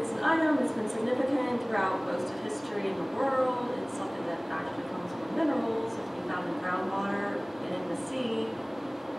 it's an item that's been significant throughout most of history in the world. It's something that actually comes from minerals. It can be found in groundwater and in the sea.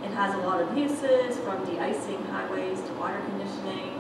It has a lot of uses, from de-icing highways to water conditioning.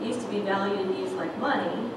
It used to be valued and used like money.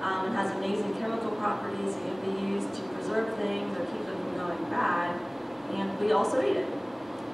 Um, it has amazing chemical properties. It can be used to preserve things or keep them from going bad. And we also eat it.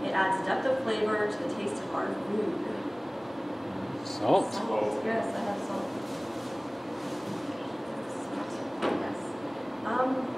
It adds depth of flavor to the taste of our food. Salt. Salt. Yes, I have salt. Yes. Um,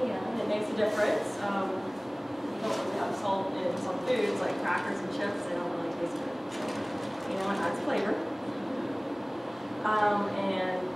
and it makes a difference. Um, you don't really have salt in some foods like crackers and chips. They don't really taste good. So, you know, it adds flavor. Um, and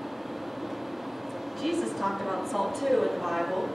Jesus talked about salt too in the Bible.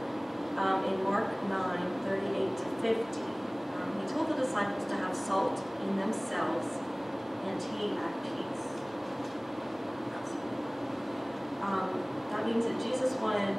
Um, in Mark 9, 38 to 50. Um, he told the disciples to have salt in themselves and he at peace. Um, that means that Jesus wanted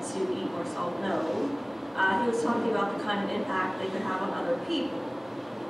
to eat more salt? No. Uh, he was talking about the kind of impact they could have on other people.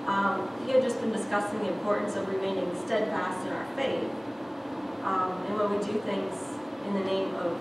Um, he had just been discussing the importance of remaining steadfast in our faith. Um, and when we do things in the name of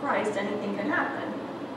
Christ, anything can happen.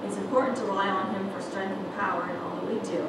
It's important to rely on him for strength and power in all that we do.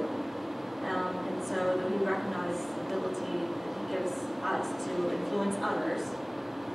Um, and so that we recognize the ability that he gives us to influence others.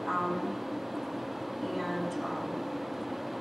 Um, and um,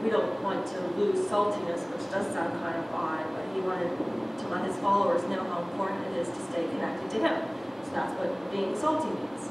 we don't want to lose saltiness, which does sound kind of odd, but he wanted to let his followers know how important it is to stay connected to him. So that's what being salty means.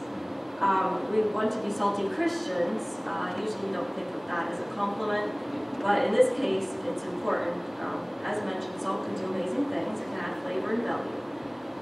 Um, we want to be salty Christians. Uh, usually we don't think of that as a compliment, but in this case, it's important. Um, as mentioned, salt can do amazing things. It can add flavor and value.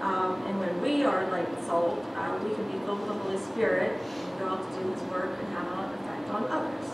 Um, and when we are like salt, uh, we can be filled with the Holy Spirit and go out to do His work and have an effect on others.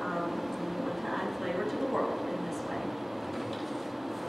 Um, and we want to add flavor to the world in this way. So,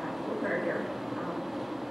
I have a little prayer here. Um,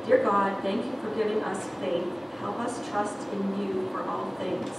Dear God, thank you for giving us faith. Help us trust in you for all things.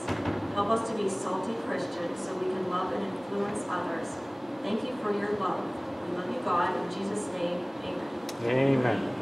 Help us to be salty Christians so we can love and influence others. Thank you for your love. We love you, God. In Jesus' name, amen. Amen.